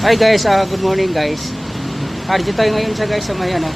Hi guys, ah, good morning guys. Ah, dito tayo ngayon sa guys sa may ano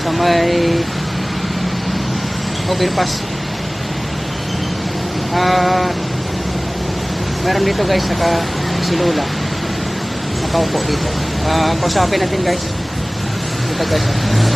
sa may overpass. Ah meron dito guys saka si Lola. Nakaupo dito. Ah, kausapin natin guys. Dito guys. ah.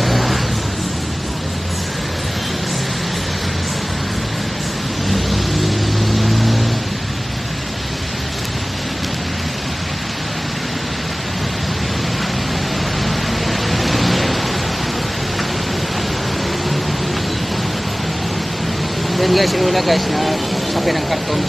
Guys, si Lola guys na sapi ng karton.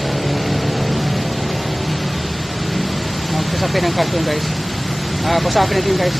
Nagsasapi ng karton guys. Ah, kusapin natin guys.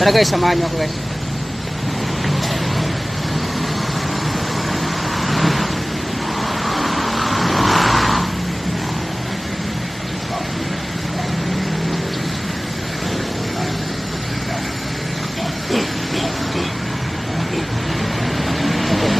Tara guys, samahan niyo ako guys.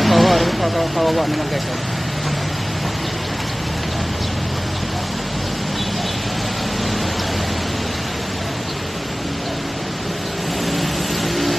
Kawawa, kawawa, kawawa naman guys. Oh.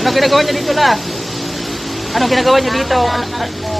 Ano ginagawa niyo dito la? Ano ginagawa niyo dito? Ano, Nangangalakal po.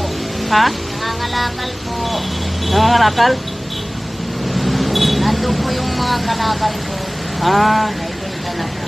ha? Nangangalakal po. Nangangalakal? Nandun po yung mga kalakal ko. Ah, Naibenta na po.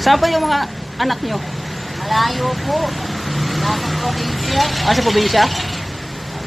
saan pa yung mga anak niyo? Malayo po. Nasa probinsya. Ah, sa probinsya?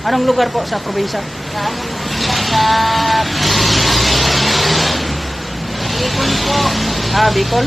Anong lugar po sa probinsya? Sa ano sila sa... Ikon po. Ah, Bicol?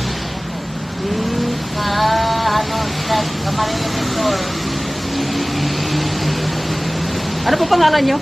Hmm, Sa ano sila sa Marinador. ano po pangalan niyo?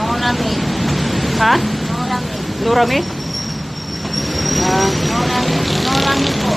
Nonami. Ha? Nonami. Lurami? Ah, Nonami. Nonami po.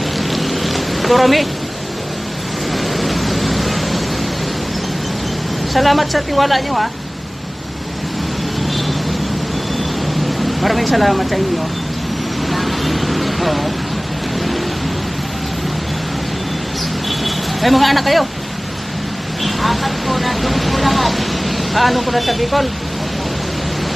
Lurami? Salamat sa tiwala niyo ha. Maraming salamat sa inyo. Oo. May mga anak kayo? Apat po. Nandun po lahat. Ah, ano po na sa Bicol?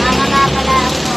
Nangangalakal ako.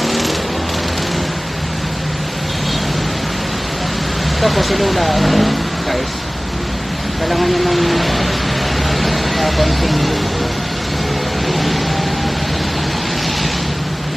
Ito po si Lola, guys. Kailangan niya ng uh, konting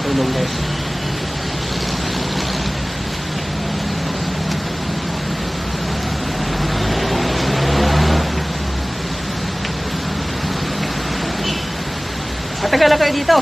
tulong, guys. Matagal na kayo dito?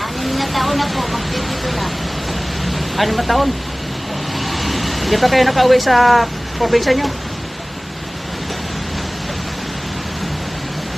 Anim na taon na po. Magpipito na. Anim na taon? Hindi pa kayo nakauwi sa probinsya nyo?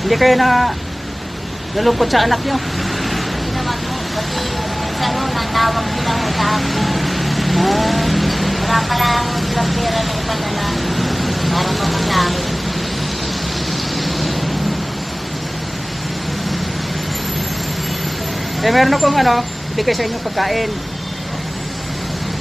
Hindi kayo na nalungkot sa anak nyo? Hindi naman po. Kasi minsan no, natawag sila mo sa akin. Ah, Wala pala ako silang pera na ipadala para pamasahe. Eh meron akong ano, ibigay sa inyo pagkain.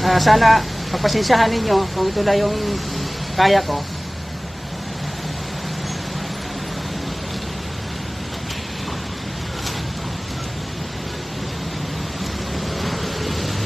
Ah, sana pagpasensyahan ninyo kung ito lang yung kaya ko.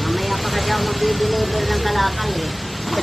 Mamaya pa kasi ako magdi-deliver ng kalakal eh.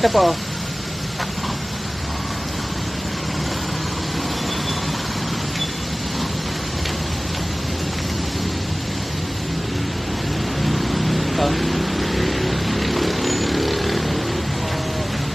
Ito po.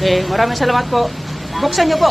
Eh, maraming salamat po. Buksan nyo po.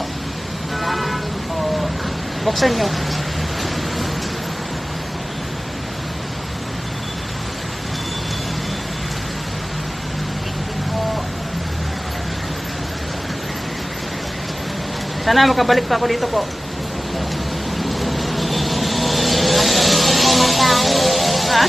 Buksan nyo. Sana makabalik pa ako dito po. Ha?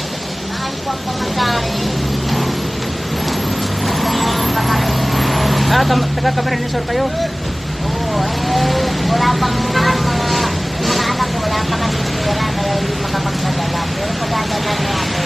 Mahal po ang pamasahe. Ang pamasahe. Ah, kam taga Camarines kayo. Oo, eh, wala pang mga, mga, anak ko, wala pa kami pera kaya hindi makapagpadala. Pero padadala na ako.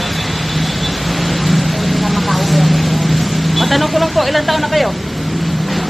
Hindi na makauwi ako. Matanong ko lang po, ilang taon na kayo?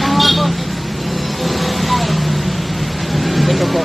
Ano ako? Ito po.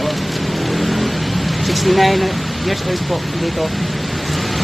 69 years old po dito.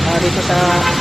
Ah, dito sa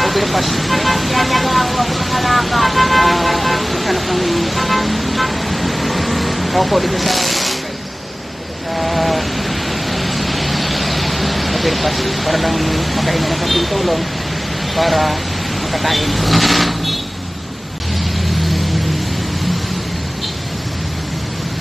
overpass. Ako. Ah, hanap ng kaupo dito sa dito sa overpass para lang makahinga ng konting tulong para makakain.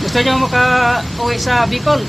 Gusto nyo maka-uwi sa Bicol?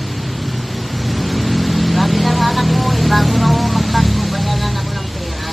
Sabi ng anak mo, eh, bago na ako magpasko, bayaran ako ng pera.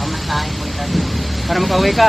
Pamasahe ko dati. Para makauwi ka?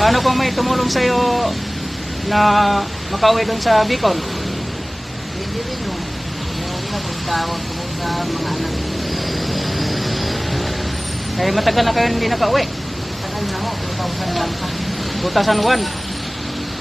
Paano kung may tumulong sa'yo na makauwi doon sa Bicol? Pwede rin no. Yung nagtawag ko sa mga anak. Eh, matagal na kayo hindi nakauwi. Tagal na ako, 2000 lang pa. 2001.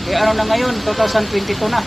Eh, ano na ngayon? 2022 na.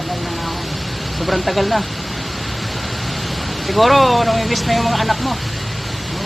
Tagal na nga ako. Sobrang tagal na. Siguro, namimiss na yung mga anak mo.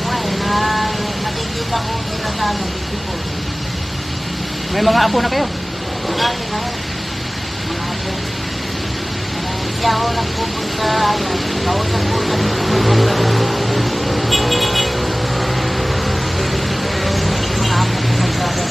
Nga eh, na nakikita ko nila sa ano, dito po. May mga apo na kayo. Marami na ako. Mga apo. Uh, siya ako nagpupunta, ano, kausap ko sa mga apo ko magdadala.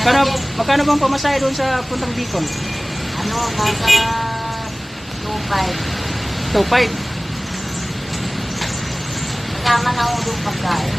Magkano, magkano bang pamasahe doon sa puntang Bicol? Ano, nasa 2.5. 2.5. Kasama na doon pagkain.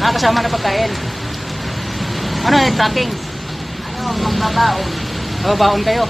Ah, kasama na pagkain. Ano yung tracking? Ano, magbabaon. O, baon kayo.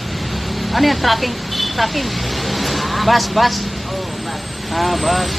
Ano yung tracking? Tracking? Ah, Bus, bus. Oo, bus. Ah, bus.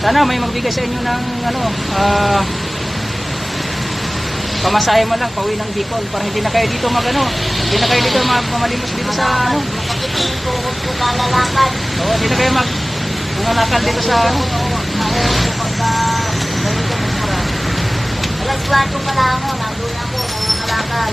Sana may magbigay sa inyo ng ano, ah, pamasahe mo lang, pauwi ng Bicol para hindi na kayo dito mag ano, hindi na kayo dito mamalimos dito sa ano. Masakit yung tuhod ko kalalakad. Oo, hindi na kayo mag mga lakal dito sa ano. Mahirap ko pagka ganito mo pura. Alas 4 pa lang ako, nandun ako, nangangalakal.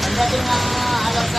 Pagdating ng alas 6,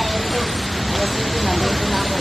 alas 7, nandito na ako.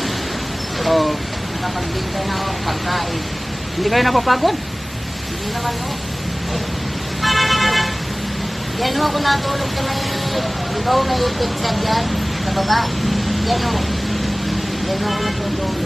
Oo. Nakapagbinta na ako pagkain. Hindi kayo napapagod? Hindi naman no. Yan mo ako natulog sa may, di ba may pizza dyan, sa baba? Yan o. Yan mo ako natulog.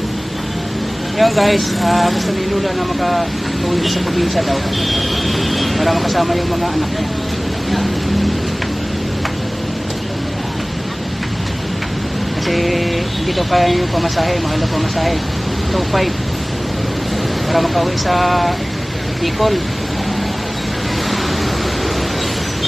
Yun guys, ah, gusto ni Lula na makatuloy sa probinsya daw para makasama yung mga anak niya. Kasi hindi daw kaya yung pamasahe, mahal na pamasahe. 2.5 para makauwi sa Bicol.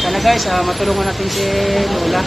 Sana guys, ah, matulungan natin si Lola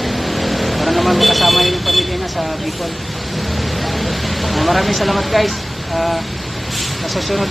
para naman makasama yung pamilya niya sa Bicol. Ah, maraming salamat guys. Ah, sa susunod,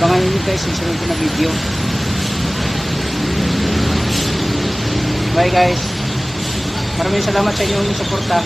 abangan niyo guys yung sunod ko na video. Bye guys. Maraming salamat sa inyong suporta.